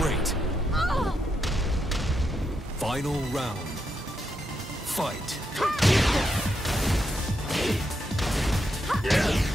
Great. Final round. Fight. Here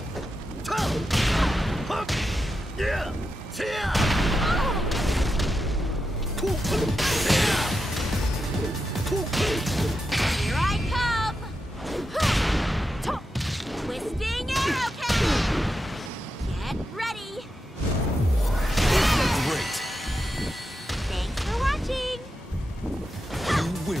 win.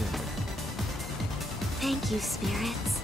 Thank you, spirits.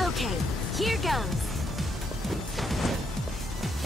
Okay, here goes.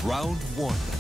Round one.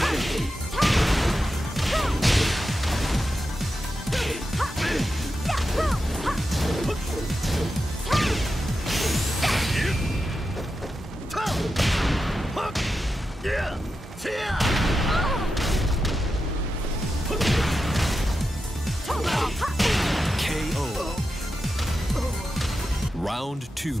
Round two.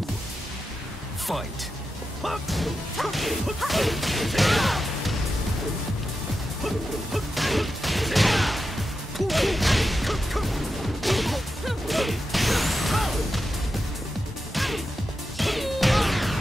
Fight.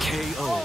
KO.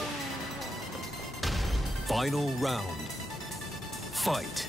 Final round. Fight.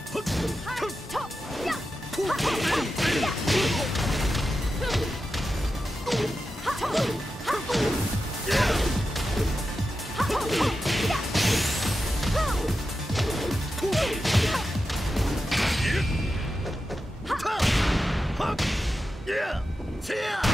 KO.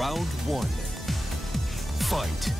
Round one. Fight.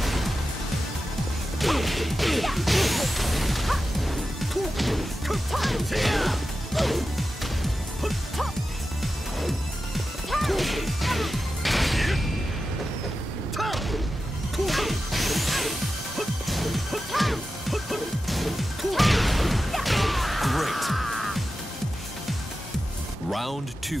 Round two.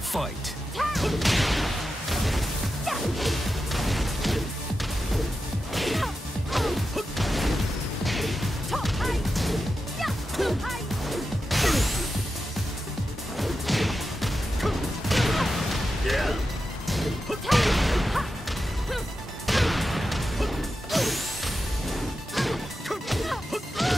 Fight.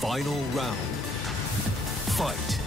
Final round. Fight.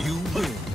You win.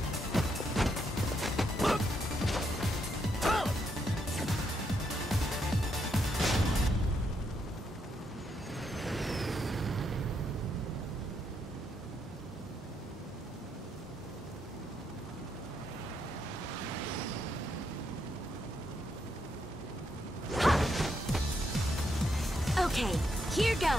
Okay, here goes.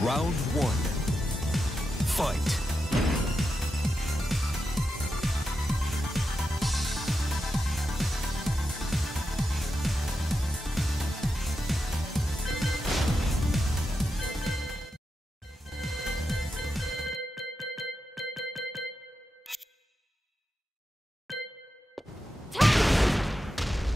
Round one. Fight.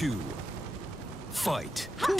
Two. Fight. KO.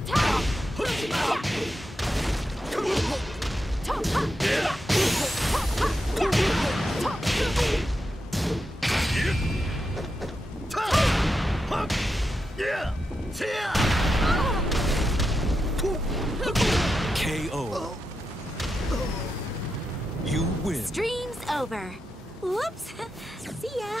You win. Stream's over. Whoops! See ya!